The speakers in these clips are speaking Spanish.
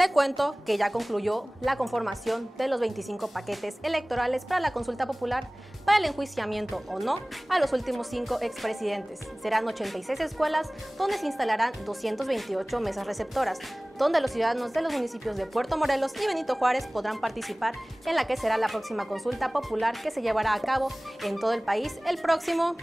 Le cuento que ya concluyó la conformación de los 25 paquetes electorales para la consulta popular para el enjuiciamiento o no a los últimos cinco expresidentes. Serán 86 escuelas donde se instalarán 228 mesas receptoras, donde los ciudadanos de los municipios de Puerto Morelos y Benito Juárez podrán participar en la que será la próxima consulta popular que se llevará a cabo en todo el país el próximo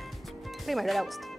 1 de agosto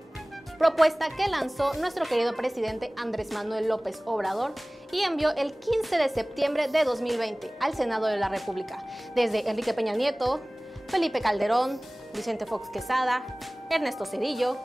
propuesta que lanzó nuestro querido presidente Andrés Manuel López Obrador y envió el 15 de septiembre de 2020 al Senado de la República, desde Enrique Peña Nieto, Felipe Calderón, Vicente Fox Quesada, Ernesto Cedillo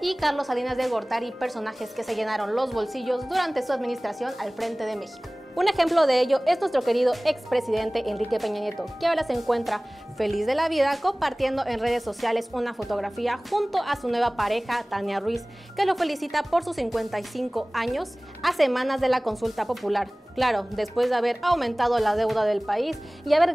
y Carlos Salinas de Gortari, personajes que se llenaron los bolsillos durante su administración al frente de México. Un ejemplo de ello es nuestro querido expresidente Enrique Peña Nieto, que ahora se encuentra feliz de la vida compartiendo en redes sociales una fotografía junto a su nueva pareja Tania Ruiz, que lo felicita por sus 55 años a semanas de la consulta popular. Claro, después de haber aumentado la deuda del país y haber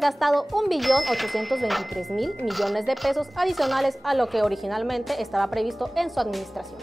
gastado 1.823.000 millones de pesos adicionales a lo que originalmente estaba previsto en su administración.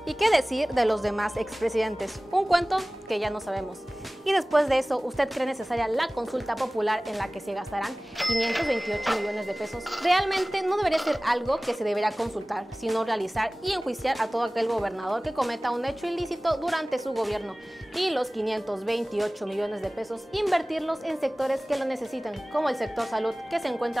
¿Y qué decir de los demás expresidentes? Un cuento que ya no sabemos. Y después de eso, ¿usted cree necesaria la consulta popular en la que se gastarán 528 millones de pesos? Realmente no debería ser algo que se debería consultar, sino realizar y enjuiciar a todo aquel gobernador que cometa un hecho ilícito durante su gobierno. Y los 528 millones de pesos invertirlos en sectores que lo necesitan, como el sector salud que se encuentra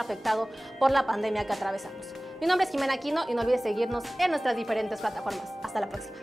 afectado por la pandemia que atravesamos. Mi nombre es Jimena Aquino y no olvides seguirnos en nuestras diferentes plataformas. Hasta la próxima.